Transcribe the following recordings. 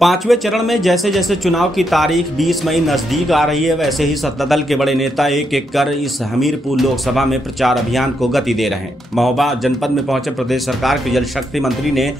पाँचवें चरण में जैसे जैसे चुनाव की तारीख 20 मई नज़दीक आ रही है, वैसे ही सत्ता दल के बड़े नेता एक एक कर इस हमीरपुर लोकसभा में प्रचार अभियान को गति दे रहे हैं। महोबा जनपद में पहुँचे प्रदेश सरकार के जल शक्ति मंत्री ने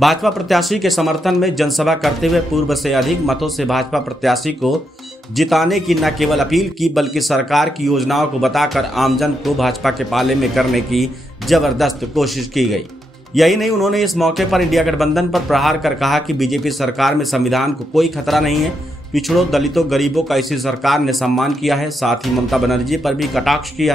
भाजपा प्रत्याशी के समर्थन में जनसभा करते हुए पूर्व से अधिक मतों से भाजपा प्रत्याशी को जिताने की न केवल अपील की, बल्कि सरकार की योजनाओं को बताकर आमजन को भाजपा के पाले में करने की ज़बरदस्त कोशिश की गई। यही नहीं, उन्होंने इस मौके पर इंडिया गठबंधन पर प्रहार कर कहा कि बीजेपी सरकार में संविधान को कोई खतरा नहीं है। पिछड़ों, दलितों, गरीबों का इसी सरकार ने सम्मान किया है। साथ ही ममता बनर्जी पर भी कटाक्ष किया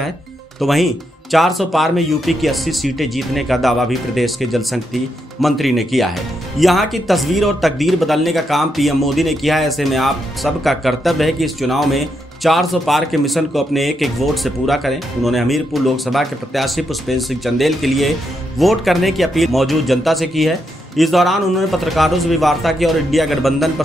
है। तो वहीं 400 पार में यूपी की 80 सीटें जीतने का दावा भी प्रदेश के जल शक्ति मंत्री ने किया है। यहाँ की तस्वीर और तकदीर बदलने का काम पीएम मोदी ने किया है। ऐसे में आप सबका कर्तव्य है कि इस चुनाव में 400 पार के मिशन को अपने एक एक वोट से पूरा करें। उन्होंने हमीरपुर लोकसभा के प्रत्याशी पुष्पेंद्र सिंह चंदेल के लिए वोट करने की अपील मौजूद जनता से की है। इस दौरान उन्होंने पत्रकारों से भी वार्ता की और इंडिया गठबंधन पर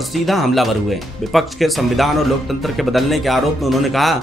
सीधा हमलावर हुए। विपक्ष के संविधान और लोकतंत्र के बदलने के आरोप में उन्होंने कहा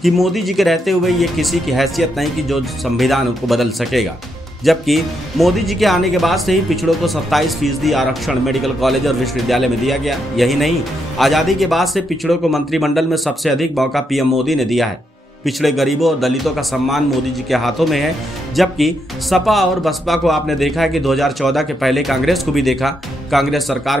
कि मोदी जी के रहते हुए ये किसी की हैसियत नहीं कि जो संविधान को बदल सकेगा। जबकि मोदी जी के आने के बाद से ही पिछड़ों को 27 फ़ीसदी आरक्षण मेडिकल कॉलेज और विश्वविद्यालय में दिया गया। यही नहीं, आज़ादी के बाद से पिछड़ों को मंत्रिमंडल में सबसे अधिक मौका पीएम मोदी ने दिया है। पिछड़े गरीबों और दलितों का सम्मान मोदी जी के हाथों में है, जबकि सपा और बसपा को आपने देखा है कि 2014 के पहले कांग्रेस को भी देखा कांग्रेस सरकार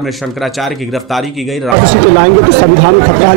में शंकराचार्य की गिरफ्तारी की गई लाएँगे तो संविधान खतरा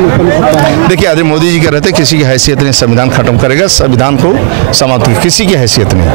देखिए आदि मोदी जी कह रहे थे किसी की हैसियत नहीं संविधान खत्म करेगा संविधान को समाप्त किसी की हैसियत नहीं।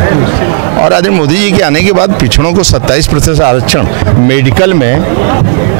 और आदि मोदी जी के आने के बाद पिछड़ों को 27 प्रतिशत आरक्षण मेडिकल में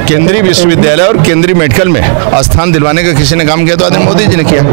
केंद्रीय विश्वविद्यालय और केंद्रीय मेडिकल में स्थान दिलवाने का किसी ने काम किया तो आदि मोदी जी ने किया।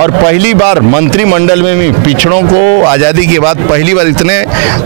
और पहली बार मंत्रिमंडल में भी पिछड़ों को आज़ादी के बाद पहली बार इतने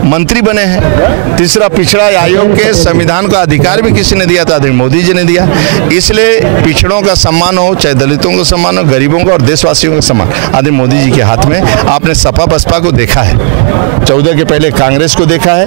मंत्री बने हैं। तीसरा, पिछड़ा आयोग के संविधान का अधिकार भी किसी ने दिया था मोदी जी ने दिया। इसलिए पिछड़ों का सम्मान हो, चाहे दलितों का सम्मान हो, गरीबों का और देशवासियों का सम्मान। आदि मोदी जी के हाथ में आपने सपा बसपा को देखा है। चौदह के पहले कांग्रेस को देखा है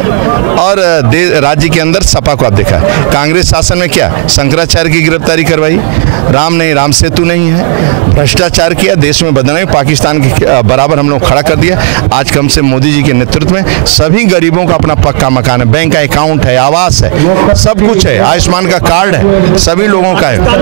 और राज्य के अंदर सपा को आप देखा है। कांग्रेस शासन में क्या? शंकराचार्य की गिरफ्तारी करवाई। राम नहीं, राम सेतु नहीं है। भ्रष्टाचार किया, देश में बदनाई पाकिस्तान के बराबर हम लोग खड़ा कर दिया। आज कम से मोदी जी के नेतृत्व में सभी गरीबों का अपना पक्का मकान है। बैंक का अकाउंट है, आवास है, सब कुछ है। आयुष्मान का कार्ड है, सभी लोगों का है।